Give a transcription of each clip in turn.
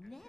Never.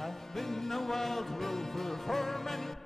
I've been a wild rover for many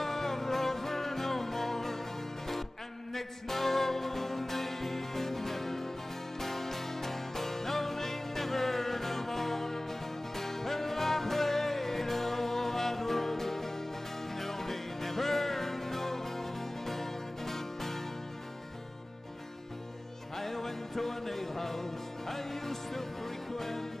I went to an ale house. I used to frequent,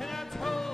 and I told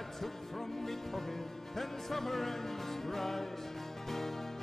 I took from me pocket and summer ends dry.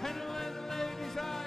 And landlady's eyes.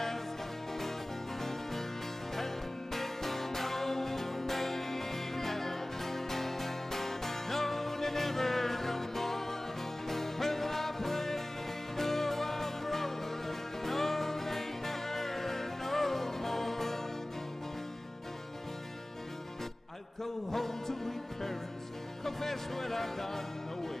I'll go home to my parents, confess what I've done away,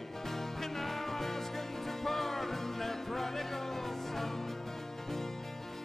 and now ask them to pardon their prodigal son.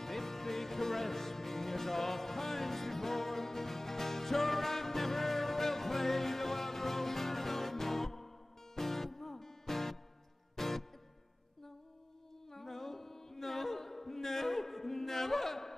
If they caress me as oft times before, sure I never will play the wild rover no more. No, no, no, no, no, never.